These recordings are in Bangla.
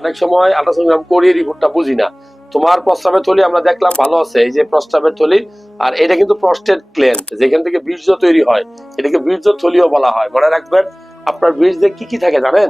অনেক সময় আল্ট্রাসোনোগ্রাম করিয়ে রিপোর্টটা বুঝি না। তোমার প্রস্রাবের থলি আমরা দেখলাম ভালো আছে, এই যে প্রস্রাবের থলি, আর এটা কিন্তু প্রস্টেট গ্ল্যান্ড যেখান থেকে বীর্য তৈরি হয়, এটাকে বীর্য থলিও বলা হয়। মনে রাখবেন, আপনার বীর্যে কি কি থাকে জানেন?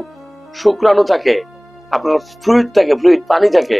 শুক্রাণু থাকে, আপনার ফ্লুইড থাকে ফ্লুইড পানি থাকে,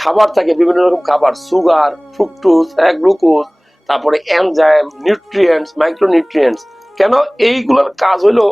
খাবার থাকে, বিভিন্ন রকম খাবার সুগার ফ্রুক্টোজ গ্লুকোজ তারপরে এনজাইম নিউট্রিয়েন্টস মাইক্রোনিউট্রিয়েন্টস কেন? এইগুলোর কাজ হলো,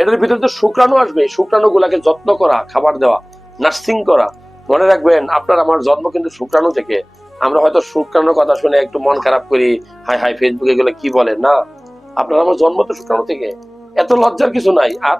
এটার ভিতরে তো শুক্রাণু আসবে শুক্রাণু গুলাকে যত্ন করা, খাবার দেওয়া। নার্সিং করা। মনে রাখবেন, আপনার আমার জন্ম কিন্তু শুক্রাণু থেকে। আমরা হয়তো শুক্রাণুর কথা শুনে একটু মন খারাপ করি হাই হাই ফেসবুকে গেলে কি বলে? না, আপনার আমার জন্ম তো শুক্রাণু থেকে। এত লজ্জার কিছু নাই। আর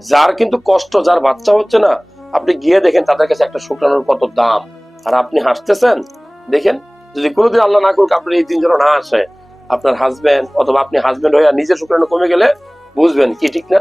যার কিন্তু কষ্ট, যার বাচ্চা হচ্ছে না, আপনি গিয়ে দেখেন তাদের কাছে একটা শুক্রাণুর কত দাম। আর আপনি হাসতেছেন? দেখেন, যদি কোনোদিন আল্লাহ না করুক, আপনার এই দিন যেন না আসে। আপনার হাজবেন্ড অথবা আপনি হাজবেন্ড হয়ে নিজের শুক্রাণু কমে গেলে বুঝবেন কি ঠিক না?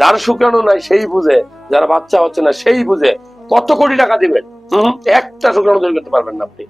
যার শুক্রাণু নাই সেই বুঝে যার বাচ্চা হচ্ছে না সেই বুঝে কত কোটি টাকা দিবেন? হুম, একটা শুক্রাণু তৈরি করতে পারবেন না আপনি।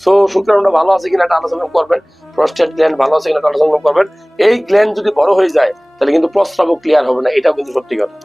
সো শুক্রাণুটা ভালো আছে কিনা একটা আলোচনা করবেন। প্রস্টেট গ্ল্যান্ড ভালো আছে কিনা একটা আলোচনা করবেন। এই গ্ল্যান্ড যদি বড় হয়ে যায় তাহলে কিন্তু প্রস্রাবও ক্লিয়ার হবে না এটাও কিন্তু সত্যি কথা।